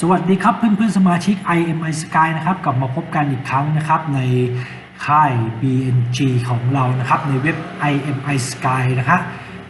สวัสดีครับเพื่อนเพื่อนๆสมาชิก IMI Sky นะครับกลับมาพบกันอีกครั้งนะครับในค่าย BNG ของเรานะครับในเว็บ IMI Sky นะฮะ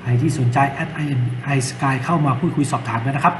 ใครที่สนใจ at IMI Sky เข้ามาพูดคุยสอบถามกันนะครับ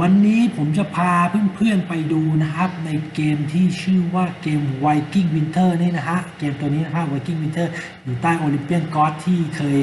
วันนี้ผมจะพาเพื่อนๆไปดูนะครับ ในเกมที่ชื่อว่าเกม Viking Winter นี่นะฮะเกมตัวนี้นะฮะ Viking Winter อยู่ใต้ Olympian God ที่เคย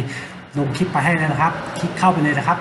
ลงคลิปไปให้แล้วนะครับ คลิกเข้าไปเลยนะครับ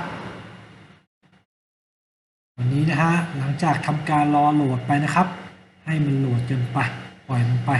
วันนี้นะฮะหลังจากทำการรอโหลดไปนะครับ ให้มันโหลดจนไปปล่อยมันไป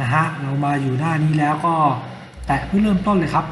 นะฮะเรามาอยู่หน้านี้แล้วก็แตะเพื่อเริ่มต้นเลยครับ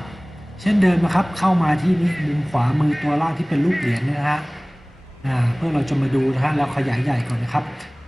เช่นเดิมนะครับเข้ามาที่นี้มุมขวามือตัวล่างที่เป็นรูปเหรียญเนี่ยนะฮะอ่าเพื่อเราจะมาดูนะฮะแล้วขยายใหญ่ก่อนนะครับ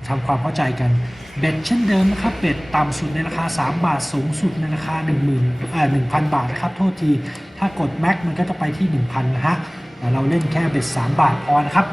ทำความเข้าใจกันเบ็ดเช่นเดิมนะครับเบ็ดต่ำสุดในราคา 3 บาทสูงสุดในราคา 1 0 0 0 0อ่า1,000 บาทนะครับโทษทีถ้ากดแม็กมันก็จะไปที่ 1,000 นะฮะแต่เราเล่นแค่เบ็ด 3 บาทพอนะครับ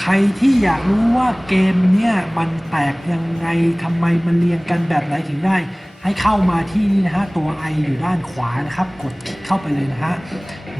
ใครที่อยากรู้ว่าเกมเนี่ยมันแตกยังไงทำไมมันเรียงกันแบบไหนถึงได้ ให้เข้ามาที่นี่นะฮะตัวไออยู่ด้านขวานะครับ กดคลิกเข้าไปเลยนะฮะ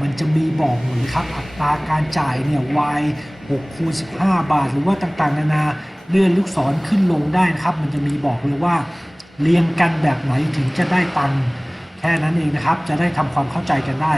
มันจะมีบอกหมดเลยครับ อัตราการจ่ายเนี่ย y 6คูณ15 บาท หรือว่าต่างๆ นานาเลื่อนลูกศรขึ้นลงได้นะครับ มันจะมีบอกเลยว่าเรียงกันแบบไหนถึงจะได้ตังค์แค่นั้นเองนะครับ จะได้ทำความเข้าใจกันได้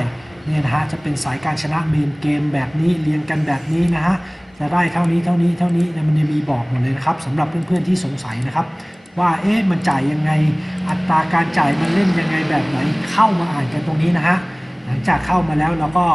เนี่ยนะฮะจะเป็นสายการชนะเมนเกมแบบนี้เรียงกันแบบนี้นะฮะ จะได้เท่านี้เท่านี้เท่านี้นี่ยมันจะมีบอกหมดเลยนะครับสำหรับเพื่อนๆที่สงสัยนะครับ ว่าเอ๊ะมันจ่ายยังไงอัตราการจ่ายมันเล่นยังไงแบบไหนเข้ามาอ่านกันตรงนี้นะฮะหลังจากเข้ามาแล้วเราก็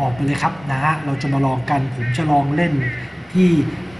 ออกไปเลยครับนะฮะเราจะมาลองกันผมจะลองเล่นที่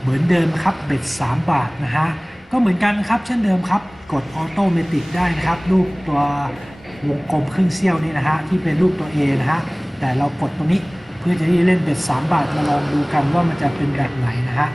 เหมือนเดิมครับเบ็ด3 บาทนะฮะก็เหมือนกันครับเช่นเดิมครับ กดออโตเมติกได้นะครับรูปตัววงกลมครึ่งเสี้ยวนี่นะฮะที่เป็นรูปตัว A นะฮะแต่เรากดตรงนี้ พื่อจะได้เล่นเบ็ด3 บาทมาลองดูกันว่ามันจะเป็นแบบไหนนะฮะ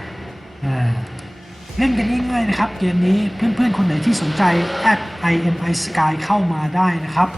เล่นกันง่ายๆนะครับ เกมนี้เพื่อนๆ คนไหนที่สนใจ at IMI Sky เข้ามาได้นะครับ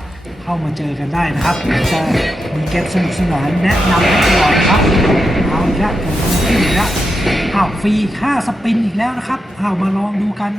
เข้ามาเจอกันได้นะครับจะมีเกมสนุกสนานแนะนำให้ตลอดนะครับเอาล้วเกิดอะไรขึ้นอีกแล้วอ้าวฟรีค่าสปินอีกแล้วนะครับอ้าวมาลองดูกัน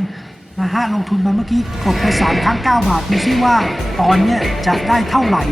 นะฮะลงทุนมาเมื่อกี้กดไป3ครั้ง 9 บาทดูซิว่าตอนเนี้ยจะได้เท่าไหร่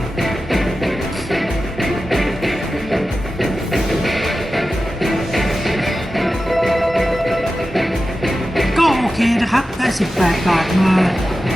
เคนะครับ ได้ 18 บาทมา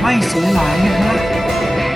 ไม่เสียหลายนะฮะ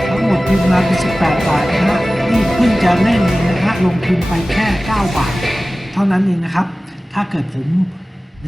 ทั้งหมดทุนมาเป็น 18 บาทนะฮะนี่เพิ่งจะเล่นเองนะฮะลงทุนไปแค่ 9 บาท เท่านั้นเองนะครับ ถ้าเกิดผม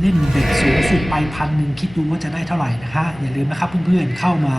เล่นเบ็ดสูงสุดไปพันหนึ่งคิดดูว่าจะได้เท่าไหร่นะฮะอย่าลืมนะครับเพื่อนๆเข้ามา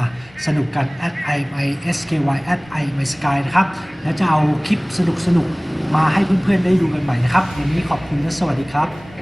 สนุกกัน at i m i s k y at i m i sky นะครับ แล้วจะเอาคลิปสนุกๆ มาให้เพื่อนๆได้ดูกันใหม่นะครับ วันนี้ขอบคุณและสวัสดีครับ